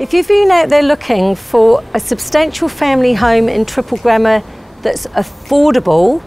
If you've been out there looking for a substantial family home in Triple Grammar that's affordable,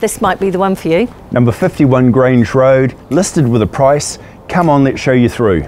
this might be the one for you. Number 51 Grange Road, listed with a price. Come on, let's show you through.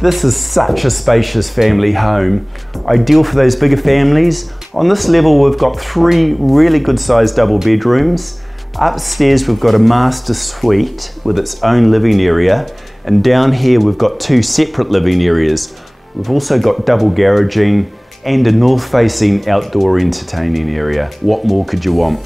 This is such a spacious family home, ideal for those bigger families. On this level we've got three really good sized double bedrooms. Upstairs we've got a master suite with its own living area and down here we've got two separate living areas. We've also got double garaging and a north facing outdoor entertaining area. What more could you want?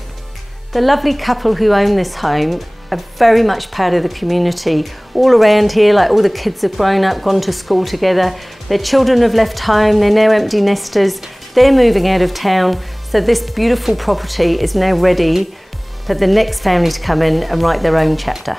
The lovely couple who own this home are very much part of the community. All around here, like all the kids have grown up, gone to school together. Their children have left home, they're now empty nesters. They're moving out of town. So this beautiful property is now ready for the next family to come in and write their own chapter.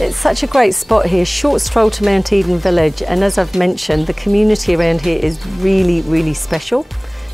It's such a great spot here, short stroll to Mount Eden Village and as I've mentioned the community around here is really really special.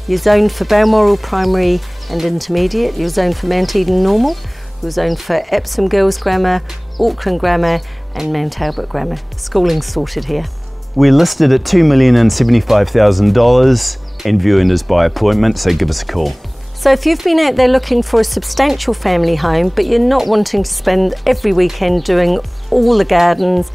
You're zoned for Balmoral Primary and Intermediate, you're zoned for Mount Eden Normal, you're zoned for Epsom Girls Grammar, Auckland Grammar and Mount Albert Grammar. Schooling's sorted here. We're listed at $2,075,000 and viewing is by appointment, so give us a call. So if you've been out there looking for a substantial family home, but you're not wanting to spend every weekend doing all the gardens,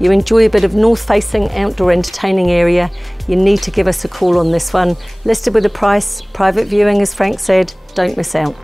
you enjoy a bit of north-facing outdoor entertaining area, you need to give us a call on this one. Listed with a price, private viewing as Frank said, don't miss out.